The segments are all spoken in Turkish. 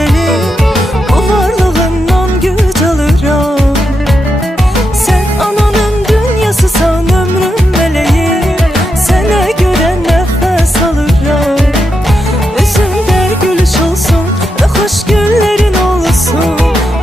seni. Bu varlığından güç alırım Sen ananın dünyasısan ömrüm meleğim Sana göre nefes alırım Üzümde gülüş olsun ve hoş günlerin olsun.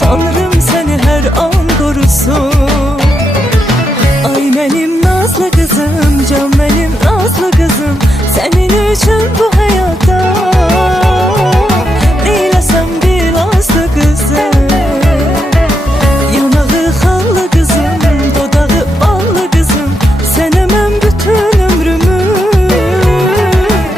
Tanrım seni her an korusun. Ay benim nazlı kızım, can benim nazlı kızım. Senin için bu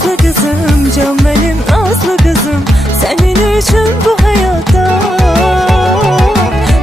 nazlı qızım Can mənim nazlı qızım Sənin üçün bu həyatda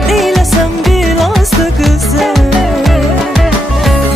Neyləsəm bilazlı qızım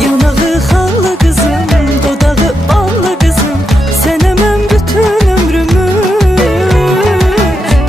Yanağı xallı qızım, dodağı ballı qızım Sənə mən bütün ömrümü.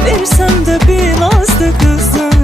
Versəm də bilazdı qızım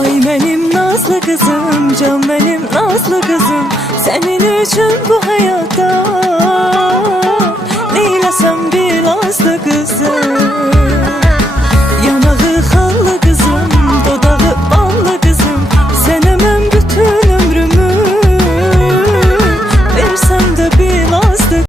Ay mənim nazlı qızım, can mənim nazlı qızım Sənin üçün bu həyatda